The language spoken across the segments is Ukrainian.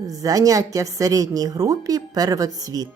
Заняття в середній групі первоцвіт.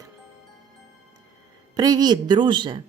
Привіт, друже!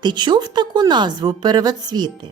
Ти чув таку назву первоцвіти?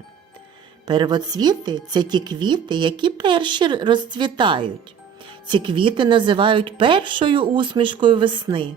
Первоцвіти це ті квіти, які перші розцвітають. Ці квіти називають першою усмішкою весни.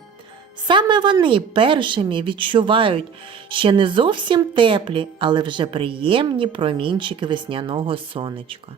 Саме вони першими відчувають ще не зовсім теплі, але вже приємні промінчики весняного сонечка.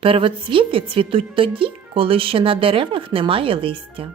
Первоцвіти цвітуть тоді, коли ще на деревах немає листя.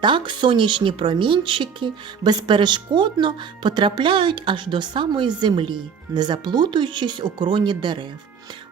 Так сонячні промінчики безперешкодно потрапляють аж до самої землі, не заплутуючись у кроні дерев.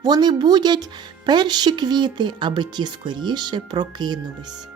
Вони будять перші квіти, аби ті скоріше прокинулись.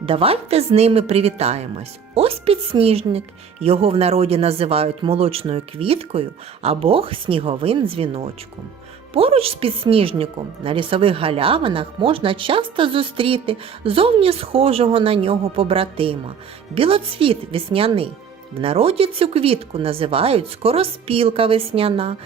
Давайте з ними привітаємось. Ось підсніжник. Його в народі називають молочною квіткою або сніговим дзвіночком. Поруч з підсніжником на лісових галявинах можна часто зустріти зовні схожого на нього побратима білоцвіт весняний. В народі цю квітку називають скороспілка весняна,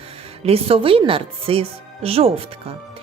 лісовий нарцис, жовтка.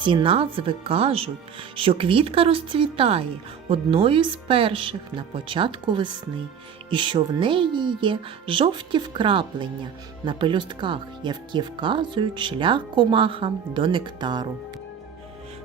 Ці назви кажуть, що квітка розцвітає одною з перших на початку весни, і що в неї є жовті вкраплення на пелюстках, які вказують шлях комахам до нектару.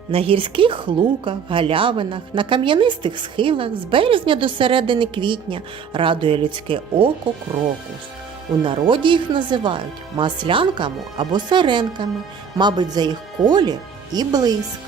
На гірських луках, галявинах, на кам'янистих схилах з березня до середини квітня радує людське око крокус. У народі їх називають маслянками або сиренками, мабуть, за їх колір і блиск.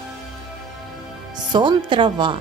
Сон трава.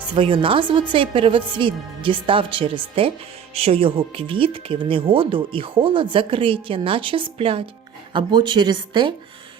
Свою назву цей первоцвіт дістав через те, що його квітки в негоду і холод закриті, наче сплять, або через те,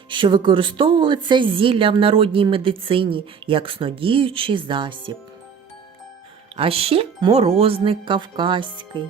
що використовували це зілля в народній медицині як снодіючий засіб. А ще морозник кавказький,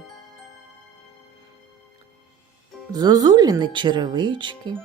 зозуліни черевички,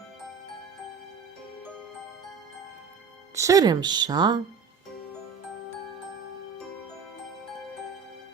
черемша,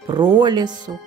пролісок,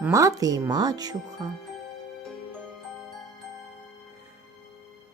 мати і мачуха.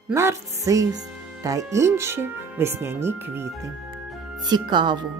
нарцис та інші весняні квіти. Цікаво,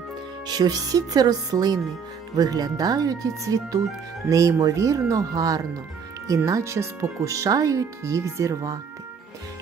що всі ці рослини виглядають і цвітуть неймовірно гарно, іначе спокушають їх зірвати.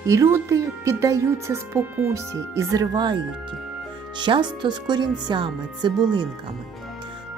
І люди піддаються спокусі і зривають їх, часто з корінцями, цибулинками.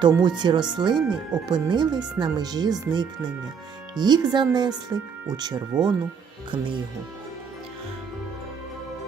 Тому ці рослини опинились на межі зникнення, їх занесли у червону книгу.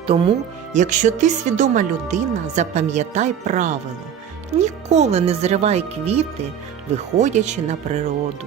Тому, якщо ти свідома людина, запам'ятай правило, ніколи не зривай квіти, виходячи на природу.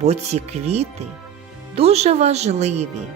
Бо ці квіти дуже важливі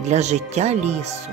для життя лісу,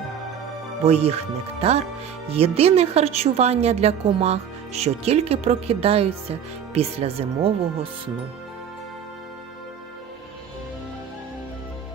бо їх нектар єдине харчування для комах, що тільки прокидаються після зимового сну.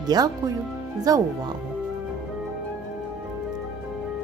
Дякую за увагу!